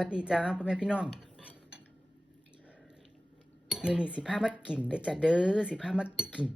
วัสดีจ้าพ่อแม่พี่น้องมือนี้สิพามากินได้จ้ะเด้อสิพามากิน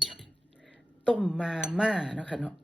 ต้มมาม่าเนาะค่ะเนาะ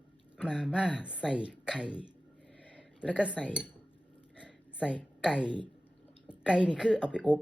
มาม่าใส่ไข่ แล้วก็ใส่ ใส่ไก่ ไก่นี่คือเอาไปอบ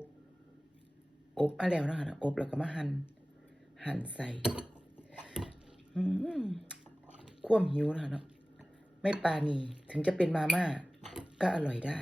อบมาแล้วเนาะค่ะนะอบแล้วก็มาหัน่นหั่นใส่อืมควมหิวเนาะคะเนาะไม่ปานีถึงจะเป็นมาม่าก็อร่อยได้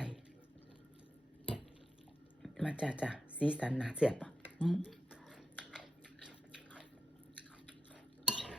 มาจ้าจ้าสีสันหนาเสียบอะม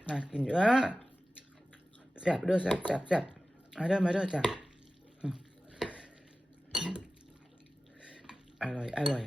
น่ากินเยอะแซ่บด้วยแซ่บแซ่บแซ่บมาด้อมาด้อจ้าอร่อย อร่อย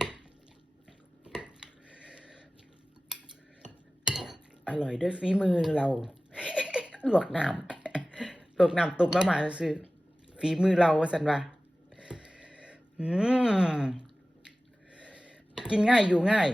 อร่อยด้วยฝีมือเรา ลวกน้ำลวกน้ำตุบมาหมาซื้อฝีมือเราสันว่าอืม กินง่ายอยู่ง่าย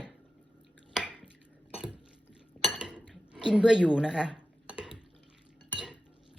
กินเพื่ออยู่นะคะ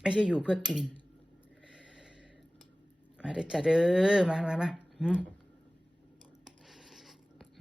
ไม่ใช่อยู่เพื่อกิน มาเด้จ้าเด้อมามามาอืม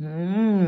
อืม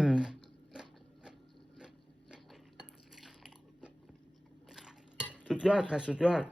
สุดยอดค่ะ สุดยอด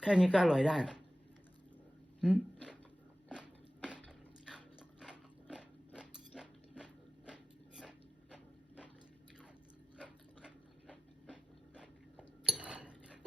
แค่นี้ก็อร่อยได้ กิ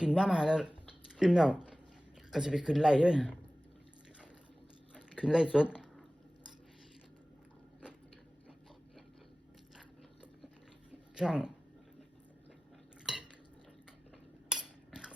นมามาแล้วอิ่มแล้วก็จะไปขึ้นไล่ด้วยขึ้นไล่สดช่อง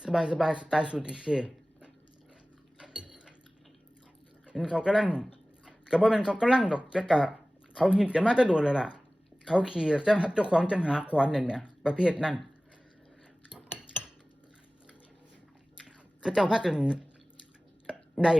สบายสบายสไตล์สูตรดีเค เป็นเขากำลังกับว่าเป็นเขากำลังดอกจะกะ เขาหินจะมาจะโดนแล้วล่ะ เขาขี่จังเจ้าของจังหาควานเนี่ยเนี่ยประเภทนั่นเขาเจ้าพักกันได้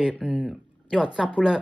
ยอดซับพูละ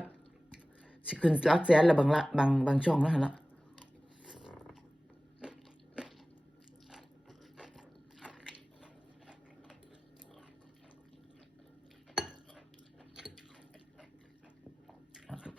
สิขึ้นลักแสนละบางละบางบางช่องแล้วฮะละ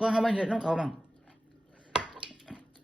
เพราะเขาไม่เห็นน้องเขาบ้าง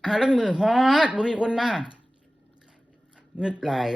หาลังมือฮอดบ่มีคนมาเงึดไหลาย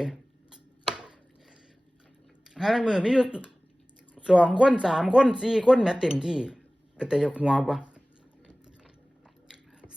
หาลังมือมีอยู่สองคนสามคนสี่คนแม้เต็มที่ก็แต่จะหัวบ่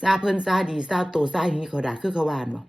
ซาเพิ่นซาดีซาโตซาหีเขาด่าคือเขาวานบ่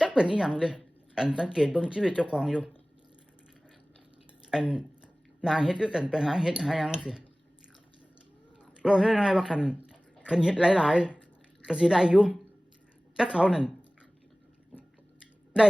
จัก เป็นอีหยังเลยอันสังเกตเบิ่งชีวิตเจ้าของอยู่ อันนาเฮ็ดคือกันไปหาเฮ็ดหายังสิเราให้ไงว่าคันคันเฮ็ดหลายๆก็สิได้อยู่จักเขานั่นได้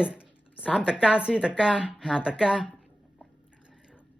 สามตะกร้าสี่ตะกร้าห้าตะกร้า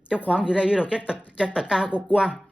เจ้าของสิได้อยู่ดอกจักตะจักตะกร้ากกว่าๆ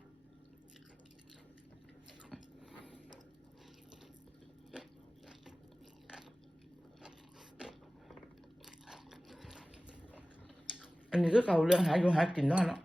นนี้ก็เก่าเรื่องหาอยู่หากินนาะเนาะ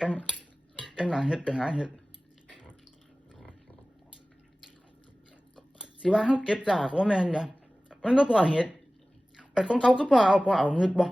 จังจังหนาเฮ็ดไปหาเฮ็ดสิว่าเขาเก็บจากว่าแม่นเนี่ยมันก็พอเฮ็ดแต่ของเขาก็พอเอาพอเอาเงินบ่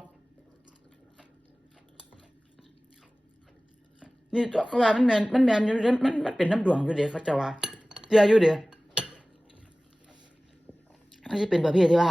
นี่ตัวเขาว่ามันแมนมันแมนอยู่เด้มันมันเป็นน้ำดวงอยู่เด้เขาจะว่าเจียอยู่เด้เขาจะเป็นประเภทที่ว่า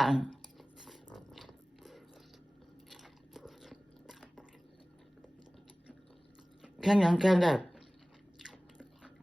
แข่งยังแข่งได้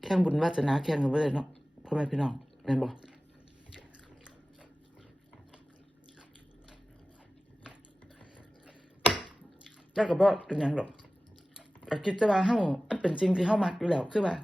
แข่งบุญวาสนาแข่งกันไปเลยเนาะพ่อแม่พี่น้องแม่นบอกแล้วก็บ่เป็นยังหรอกก็คิดแต่ว่าเฮามันเป็นสิ่งที่เฮามักอยู่แล้วคือว่า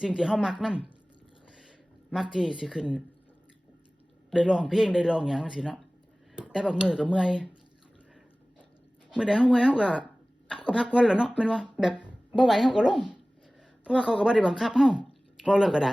สิ่งที่เฮามักนํมักที่สิขึ้น ได้ร้องเพลงได้ร้องหยังสิเนาะแต่บางมือก็เมื่อยเมื่อใดเฮาเมื่อยเฮาก็เฮาก็ พักผ่อนแหล้วเนาะม่นบ่าแบบบ่ไหวเฮาก็ลง เพราะว่าเขาก็บ่ได้บังคับเฮาเราเลิกก็ได้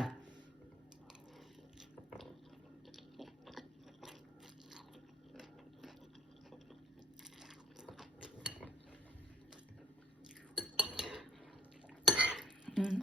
อืม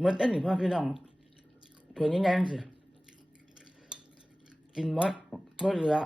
หมดอันหนีพ่อพี่น้องผลยังไงสิกินหมดหมดเหลือ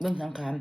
เรื่องสังขาร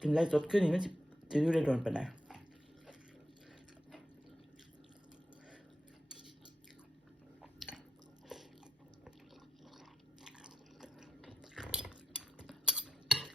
กินไรสดขึ้นนี่มันจะจะอยู่ได้โดนไปไหนใด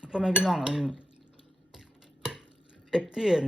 พ่อแม่พี่น้องเอฟทีเอ็น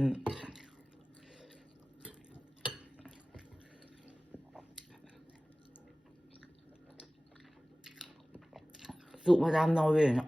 สุมาดามนอร์เวย์เนาะ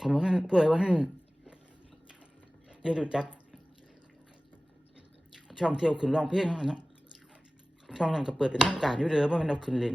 ผมว่าท่านเพื่อว่าท่านได้รู้จัก ช่องเที่ยวขึ้นร้องเพลงเขาเนาะช่องนั้นก็เปิดเป็นทางการอยู่เด้อว่ามันเอาขึ้นเล่น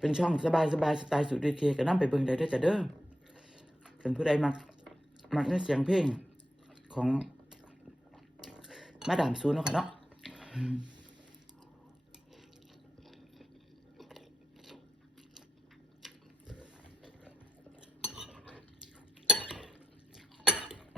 เป็นช่องสบายสบายสไตล์สุดดีเคก็นั่งไปเบิ่งได้ด้อจ้ะเด้อเป็นผู้ใดมัก มักในเสียงเพลงของมาดามซูเนาะค่ะเนาะ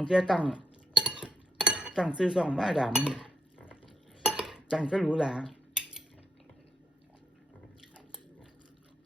มันจ้าตั้ง ตั้งซื้อซองมาดามตังก็รู้ละ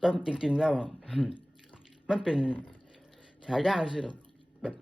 ต้นจริง ๆ แล้วมันเป็นฉายาสิหรอกแบบ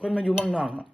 คนมาอยู่เมืองนอกอะ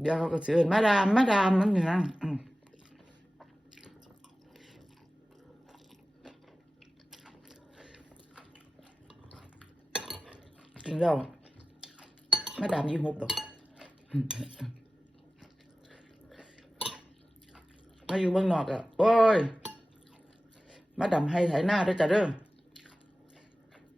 เดี๋ยวเขาก็เสือมาดามมาดามมันอย่นั้นอืมจริงแล้ว มาดามยี่หบดอกมาอยู่เมืองนอกอะโอ้ย มาดำให้ไถหน้าด้วยจ้ะเด้อ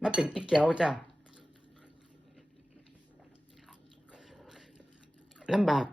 มาเป็นอีกแก้วจ้ะลำบาก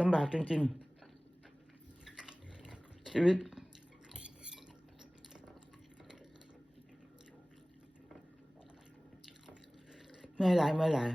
ลำบากจริง ๆ ชีวิต ไม่ไหลไม่ไหลาย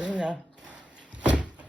นี่นะ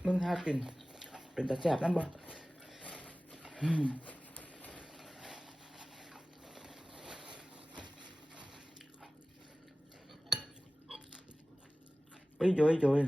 มึงทากิน เป็นตาแสบนั่นบ่อืมเอ้ยโยยโยย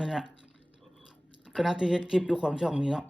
คณะคณะที่เฮ็ดคลิปอยู่ของช่องนี้เนาะ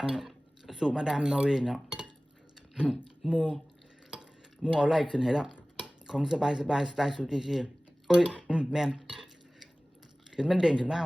อ่าสู่มาดามนอร์เวย์เนาะมหมูหมูเอาไล่ขึ้นให้แล้ว ของสบายสบายสไตล์สูตีชีเอ้ย อืม แมนเห็นมันเด่นขึ้นมาก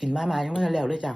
กินมามายังไม่ทันแล้วเลยจ้ะ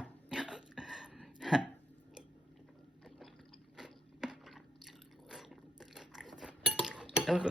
แล้วก็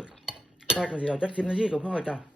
ได้ก็สิเราจักสิบนาทีกับพ่อจ้ะ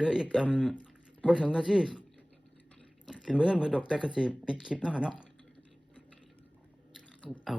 เหลืออีกอืมบ่ถึงนาที่กินเพื่อนเพื่อดอกแต่ก็สิปิดคลิปนะคะเนาะเอา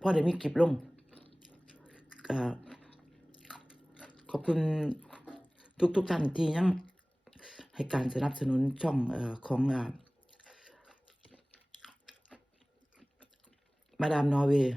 พ่อได้มีคลิปลงก็ขอบคุณทุกทุกๆท่านที่ยังให้การสนับสนุนช่องอของอมาดามนอร์เวย์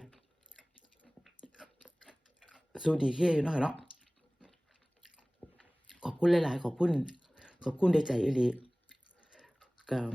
สูดีเคอยู่นะคะเนาะ อบคุณหลาย ๆ ขอบคุณ ขอบคุณในใจอิลีกับ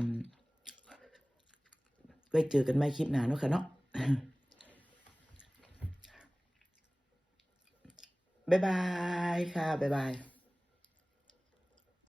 ไว้เจอกันไม่คลิปหน้าเนาะค่ะเนาะบ๊ายบายค่ะบ๊ายบาย